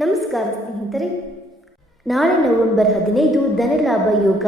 ನಮಸ್ಕಾರ ಸ್ನೇಹಿತರೆ. ನಾಳೆ ನವೆಂಬರ್ ಹದಿನೈದು ಧನಲಾಭ ಯೋಗ.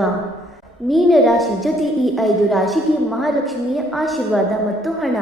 ಮೀನ ರಾಶಿ ಜೊತೆ ಈ ಐದು ರಾಶಿಗೆ ಮಹಾಲಕ್ಷ್ಮಿಯ ಆಶೀರ್ವಾದ ಮತ್ತು ಹಣ.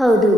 ಹೌದು,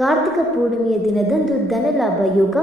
ಕಾರ್ತಿಕ ಪೂರ್ಣಿಮೆಯ ದಿನದಂದು ಧನಲಾಭ ಯೋಗ,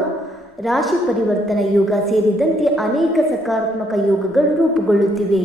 ರಾಶಿ ಪರಿವರ್ತನ ಯೋಗ ಸೇರಿದಂತೆ ಅನೇಕ ಸಕಾರಾತ್ಮಕ ಯೋಗಗಳು ರೂಪುಗೊಳ್ಳುತ್ತಿವೆ.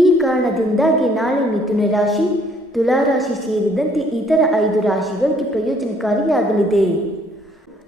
ಈ ಕಾರಣದಿಂದಾಗಿ ನಾಳೆ ಮಿಥುನ ರಾಶಿ, ತುಲಾರಾಶಿ ಸೇರಿದಂತೆ ಇತರ ಐದು ರಾಶಿಗಳಿಗೆ ಪ್ರಯೋಜನಕಾರಿಯಾಗಲಿದೆ.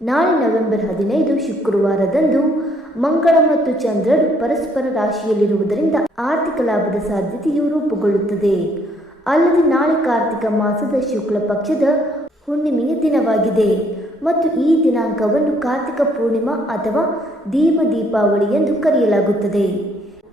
ನಾಳೆ ನವೆಂಬರ್ ಹದಿನೈದು ಶುಕ್ರವಾರದಂದು ಮಂಗಳ ಮತ್ತು ಚಂದ್ರರು ಪರಸ್ಪರ ರಾಶಿಯಲ್ಲಿರುವುದರಿಂದ ಆರ್ಥಿಕ ಲಾಭದ ಸಾಧ್ಯತೆಯು ರೂಪುಗೊಳ್ಳುತ್ತದೆ. ಅಲ್ಲದೆ ನಾಳೆ ಕಾರ್ತಿಕ ಮಾಸದ ಶುಕ್ಲ ಪಕ್ಷದ ಹುಣ್ಣಿಮೆಯ ದಿನವಾಗಿದೆ. ಮತ್ತು ಈ ದಿನಾಂಕವನ್ನು ಕಾರ್ತಿಕ ಪೂರ್ಣಿಮಾ ಅಥವಾ ದೀಪ ದೀಪಾವಳಿ ಎಂದು ಕರೆಯಲಾಗುತ್ತದೆ.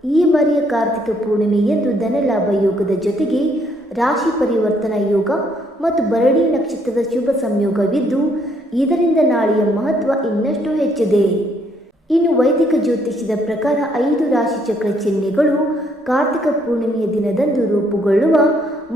ಈ ಬಾರಿಯ ಕಾರ್ತಿಕ ಪೂರ್ಣಿಮೆಯಂದು ಧನಲಾಭ ಯೋಗದ ಜೊತೆಗೆ ರಾಶಿ ಪರಿವರ್ತನಾ ಯೋಗ ಮತ್ತು ಬರಡಿ ನಕ್ಷತ್ರದ ಶುಭ ಸಂಯೋಗವಿದ್ದು, ಇದರಿಂದ ನಾಳೆಯ ಮಹತ್ವ ಇನ್ನಷ್ಟು ಹೆಚ್ಚಿದೆ. ಇನ್ನು ವೈದಿಕ ಜ್ಯೋತಿಷ್ಯದ ಪ್ರಕಾರ ಐದು ರಾಶಿ ಚಕ್ರ ಚಿಹ್ನೆಗಳು ಕಾರ್ತಿಕ ಪೂರ್ಣಿಮೆಯ ದಿನದಂದು ರೂಪುಗೊಳ್ಳುವ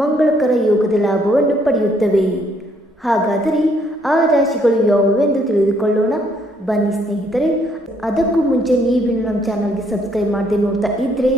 ಮಂಗಳಕರ ಯೋಗದ ಲಾಭವನ್ನು ಪಡೆಯುತ್ತವೆ. ಹಾಗಾದರೆ ಆ ರಾಶಿಗಳು ಯಾವುವೆಂದು ತಿಳಿದುಕೊಳ್ಳೋಣ? ಬನ್ನಿ ಸ್ನೇಹಿತರೆ, ಅದಕ್ಕೂ ಮುಂಚೆ ನೀವಿನ್ನು ನಮ್ಮ ಚಾನಲ್ಗೆ ಸಬ್ಸ್ಕ್ರೈಬ್ ಮಾಡದೆ ನೋಡ್ತಾ ಇದ್ದರೆ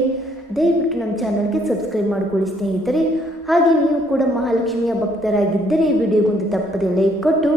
ದಯವಿಟ್ಟು ನಮ್ಮ ಚಾನಲ್ಗೆ ಸಬ್ಸ್ಕ್ರೈಬ್ ಮಾಡಿಕೊಳ್ಳಿ ಸ್ನೇಹಿತರೆ. ಹಾಗೆ ನೀವು ಕೂಡ ಮಹಾಲಕ್ಷ್ಮಿಯ ಭಕ್ತರಾಗಿದ್ದರೆ ವಿಡಿಯೋಗೊಂದು ತಪ್ಪದೆ ಲೈಕ್ ಕೊಟ್ಟು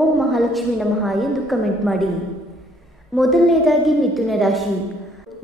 ಓಂ ಮಹಾಲಕ್ಷ್ಮಿ ನಮಃ ಎಂದು ಕಮೆಂಟ್ ಮಾಡಿ. ಮೊದಲನೇದಾಗಿ ಮಿಥುನ ರಾಶಿ.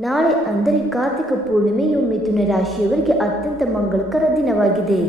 ನಾಳೆ ಅಂದರೆ ಕಾರ್ತಿಕ ಪೂರ್ಣಿಮೆಯು ಮಿಥುನ ರಾಶಿಯವರಿಗೆ ಅತ್ಯಂತ ಮಂಗಳಕರ ದಿನವಾಗಿದೆ.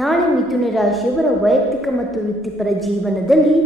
ನಾಳೆ ಮಿಥುನ ರಾಶಿಯವರ ವೈಯಕ್ತಿಕ ಮತ್ತು ವೃತ್ತಿಪರ ಜೀವನದಲ್ಲಿ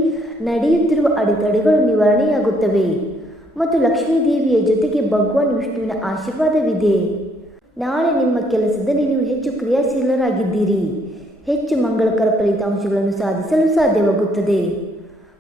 ನಡೆಯುತ್ತಿರುವ ಅಡೆತಡೆಗಳು ನಿವಾರಣೆಯಾಗುತ್ತವೆ. ಮತ್ತು ಲಕ್ಷ್ಮೀ ದೇವಿಯ ಜೊತೆಗೆ ಭಗವಾನ್ ವಿಷ್ಣುವಿನ ಆಶೀರ್ವಾದವಿದೆ. ನಾಳೆ ನಿಮ್ಮ ಕೆಲಸದಲ್ಲಿ ನೀವು ಹೆಚ್ಚು ಕ್ರಿಯಾಶೀಲರಾಗಿದ್ದೀರಿ. ಹೆಚ್ಚು ಮಂಗಳಕರ ಫಲಿತಾಂಶಗಳನ್ನು ಸಾಧಿಸಲು ಸಾಧ್ಯವಾಗುತ್ತದೆ.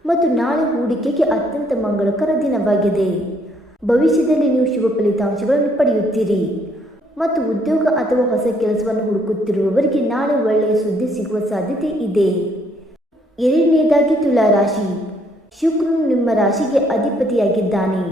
ಮತ್ತು ನಾಳೆ ಹೂಡಿಕೆಗೆ ಅತ್ಯಂತ ಮಂಗಳಕರ ದಿನವಾಗಿದೆ. ಭವಿಷ್ಯದಲ್ಲಿ ನೀವು ಶುಭ ಫಲಿತಾಂಶಗಳನ್ನು ಪಡೆಯುತ್ತೀರಿ. ಮತ್ತು ಉದ್ಯೋಗ ಅಥವಾ ಹೊಸ ಕೆಲಸವನ್ನು ಹುಡುಕುತ್ತಿರುವವರಿಗೆ ನಾಳೆ ಒಳ್ಳೆಯ ಸುದ್ದಿ ಸಿಗುವ ಸಾಧ್ಯತೆ ಇದೆ. ಎರಡನೇದಾಗಿ ತುಲಾರಾಶಿ. ಶುಕ್ರನು ನಿಮ್ಮ ರಾಶಿಗೆ ಅಧಿಪತಿಯಾಗಿದ್ದಾನೆ.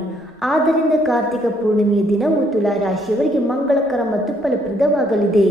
ಆದ್ದರಿಂದ ಕಾರ್ತಿಕ ಪೂರ್ಣಿಮೆಯ ದಿನವು ತುಲಾರಾಶಿಯವರಿಗೆ ಮಂಗಳಕರ ಮತ್ತು ಫಲಪ್ರದವಾಗಲಿದೆ.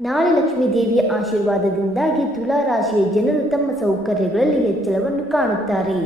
ನಾಳೆ ಲಕ್ಷ್ಮೀ ದೇವಿಯ ಆಶೀರ್ವಾದದಿಂದಾಗಿ ತುಲಾ ರಾಶಿಯ ಜನರು ತಮ್ಮ ಸೌಕರ್ಯಗಳಲ್ಲಿ ಹೆಚ್ಚಳವನ್ನು ಕಾಣುತ್ತಾರೆ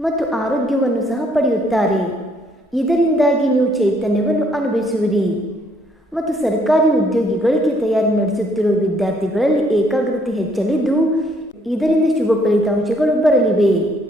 ಮತ್ತು ಆರೋಗ್ಯವನ್ನು ಸಹ ಪಡೆಯುತ್ತಾರೆ. ಇದರಿಂದಾಗಿ ನೀವು ಚೈತನ್ಯವನ್ನು ಅನುಭವಿಸುವಿರಿ. ಮತ್ತು ಸರ್ಕಾರಿ ಉದ್ಯೋಗಿಗಳಿಗೆ ತಯಾರಿ ನಡೆಸುತ್ತಿರುವ ವಿದ್ಯಾರ್ಥಿಗಳಲ್ಲಿ ಏಕಾಗ್ರತೆ ಹೆಚ್ಚಲಿದ್ದು, ಇದರಿಂದ ಶುಭ ಫಲಿತಾಂಶಗಳು ಬರಲಿವೆ.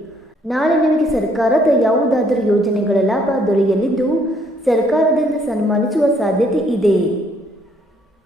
ನಾಳೆ ನಿಮಗೆ ಸರ್ಕಾರದ ಯಾವುದಾದರೂ ಯೋಜನೆಗಳ ಲಾಭ ದೊರೆಯಲಿದ್ದು, ಸರ್ಕಾರದಿಂದ ಸನ್ಮಾನಿಸುವ ಸಾಧ್ಯತೆ ಇದೆ.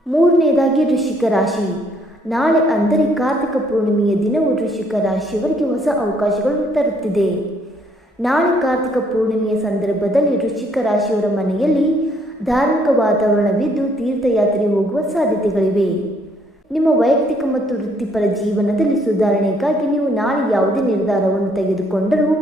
ಮೂರನೇದಾಗಿ ಋಷಿಕ ರಾಶಿ. ನಾಳೆ ಅಂದರೆ ಕಾರ್ತಿಕ ಪೂರ್ಣಿಮೆಯ ದಿನವು ಋಷಿಕ ರಾಶಿಯವರಿಗೆ ಹೊಸ ಅವಕಾಶಗಳನ್ನು ತರುತ್ತಿದೆ. ನಾಳೆ ಕಾರ್ತಿಕ ಪೂರ್ಣಿಮೆಯ ಸಂದರ್ಭದಲ್ಲಿ ವೃಶ್ಚಿಕ ರಾಶಿಯವರ ಮನೆಯಲ್ಲಿ ಧಾರ್ಮಿಕ ವಾತಾವರಣವಿದ್ದು ತೀರ್ಥಯಾತ್ರೆ ಹೋಗುವ ಸಾಧ್ಯತೆಗಳಿವೆ. ನಿಮ್ಮ ವೈಯಕ್ತಿಕ ಮತ್ತು ವೃತ್ತಿಪರ ಜೀವನದಲ್ಲಿ ಸುಧಾರಣೆಗಾಗಿ ನೀವು ನಾಳೆ ಯಾವುದೇ ನಿರ್ಧಾರವನ್ನು ತೆಗೆದುಕೊಂಡರೂ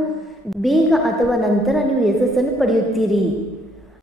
ಬೇಗ ಅಥವಾ ನಂತರ ನೀವು ಯಶಸ್ಸನ್ನು ಪಡೆಯುತ್ತೀರಿ.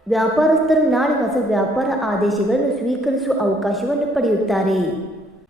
ವ್ಯಾಪಾರಸ್ಥರು ನಾಳೆ ಹೊಸ ವ್ಯಾಪಾರ ಆದೇಶಗಳನ್ನು ಸ್ವೀಕರಿಸುವ ಅವಕಾಶವನ್ನು ಪಡೆಯುತ್ತಾರೆ.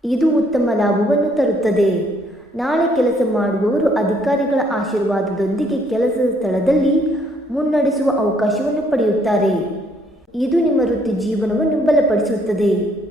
ಇದು ಉತ್ತಮ ಲಾಭವನ್ನು ತರುತ್ತದೆ. ನಾಳೆ ಕೆಲಸ ಮಾಡುವವರು ಅಧಿಕಾರಿಗಳ ಆಶೀರ್ವಾದದೊಂದಿಗೆ ಕೆಲಸದ ಸ್ಥಳದಲ್ಲಿ ಮುನ್ನಡೆಸುವ ಅವಕಾಶವನ್ನು ಪಡೆಯುತ್ತಾರೆ. ಇದು ನಿಮ್ಮ ವೃತ್ತಿ ಜೀವನವನ್ನು ಬಲಪಡಿಸುತ್ತದೆ.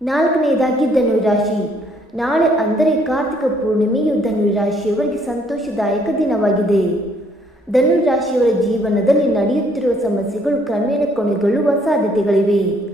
ನಾಲ್ಕನೆಯದಾಗಿ ಧನುರಾಶಿ. ನಾಳೆ ಅಂದರೆ ಕಾರ್ತಿಕ ಪೂರ್ಣಿಮೆಯು ಧನುರಾಶಿಯವರಿಗೆ ಸಂತೋಷದಾಯಕ ದಿನವಾಗಿದೆ. ಧನುರಾಶಿಯವರ ಜೀವನದಲ್ಲಿ ನಡೆಯುತ್ತಿರುವ ಸಮಸ್ಯೆಗಳು ಕ್ರಮೇಣ ಕೊನೆಗೊಳ್ಳುವ ಸಾಧ್ಯತೆಗಳಿವೆ.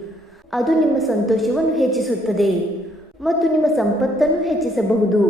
ಅದು ನಿಮ್ಮ ಸಂತೋಷವನ್ನು ಹೆಚ್ಚಿಸುತ್ತದೆ ಮತ್ತು ನಿಮ್ಮ ಸಂಪತ್ತನ್ನು ಹೆಚ್ಚಿಸಬಹುದು.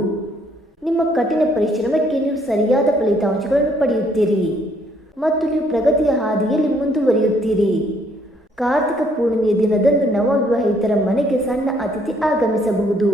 ನಿಮ್ಮ ಕಠಿಣ ಪರಿಶ್ರಮಕ್ಕೆ ನೀವು ಸರಿಯಾದ ಫಲಿತಾಂಶಗಳನ್ನು ಪಡೆಯುತ್ತೀರಿ ಮತ್ತು ನೀವು ಪ್ರಗತಿಯ ಹಾದಿಯಲ್ಲಿ ಮುಂದುವರಿಯುತ್ತೀರಿ. ಕಾರ್ತಿಕ ಪೂರ್ಣಿಮೆಯ ದಿನದಂದು ನವವಿವಾಹಿತರ ಮನೆಗೆ ಸಣ್ಣ ಅತಿಥಿ ಆಗಮಿಸಬಹುದು.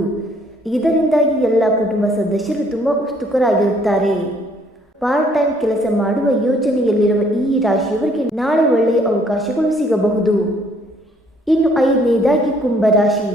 ಇದರಿಂದಾಗಿ ಎಲ್ಲ ಕುಟುಂಬ ಸದಸ್ಯರು ತುಂಬ ಉತ್ಸುಕರಾಗಿರುತ್ತಾರೆ. ಪಾರ್ಟ್ ಟೈಮ್ ಕೆಲಸ ಮಾಡುವ ಯೋಜನೆಯಲ್ಲಿರುವ ಈ ರಾಶಿಯವರಿಗೆ ನಾಳೆ ಒಳ್ಳೆಯ ಅವಕಾಶಗಳು ಸಿಗಬಹುದು. ಇನ್ನು ಐದನೇದಾಗಿ ಕುಂಭರಾಶಿ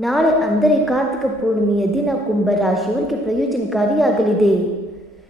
ನಾಳೆ ಅಂದರೆ ಕಾರ್ತಿಕ ಪೂರ್ಣಿಮೆಯ ದಿನ ಕುಂಭರಾಶಿಯವರಿಗೆ ಪ್ರಯೋಜನಕಾರಿಯಾಗಲಿದೆ.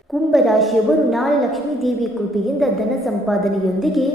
ಕುಂಭರಾಶಿಯವರು ನಾಳೆ ಲಕ್ಷ್ಮೀ ದೇವಿ ಕೃಪೆಯಿಂದ ಧನ ಸಂಪಾದನೆಯೊಂದಿಗೆ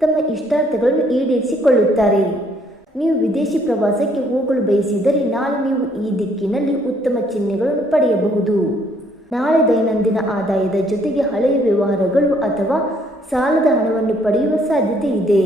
ತಮ್ಮ ಇಷ್ಟಾರ್ಥಗಳನ್ನು ಈಡೇರಿಸಿಕೊಳ್ಳುತ್ತಾರೆ. ನೀವು ವಿದೇಶಿ ಪ್ರವಾಸಕ್ಕೆ ಹೋಗಲು ಬಯಸಿದರೆ ನಾಳೆ ನೀವು ಈ ದಿಕ್ಕಿನಲ್ಲಿ ಉತ್ತಮ ಚಿಹ್ನೆಗಳನ್ನು ಪಡೆಯಬಹುದು. ನಾಳೆ ದೈನಂದಿನ ಆದಾಯದ ಜೊತೆಗೆ ಹಳೆಯ ವ್ಯವಹಾರಗಳು ಅಥವಾ ಸಾಲದ ಹಣವನ್ನು ಪಡೆಯುವ ಸಾಧ್ಯತೆ ಇದೆ.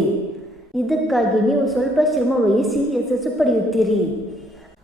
ಇದಕ್ಕಾಗಿ ನೀವು ಸ್ವಲ್ಪ ಶ್ರಮ ವಹಿಸಿ ಯಶಸ್ಸು ಪಡೆಯುತ್ತೀರಿ.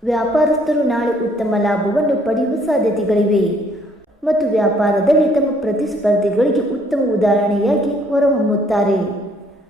ವ್ಯಾಪಾರಸ್ಥರು ನಾಳೆ ಉತ್ತಮ ಲಾಭವನ್ನು ಪಡೆಯುವ ಸಾಧ್ಯತೆಗಳಿವೆ. ಮತ್ತು ವ್ಯಾಪಾರದಲ್ಲಿ ತಮ್ಮ ಪ್ರತಿಸ್ಪರ್ಧಿಗಳಿಗೆ ಉತ್ತಮ ಉದಾಹರಣೆಯಾಗಿ ಹೊರಹೊಮ್ಮುತ್ತಾರೆ.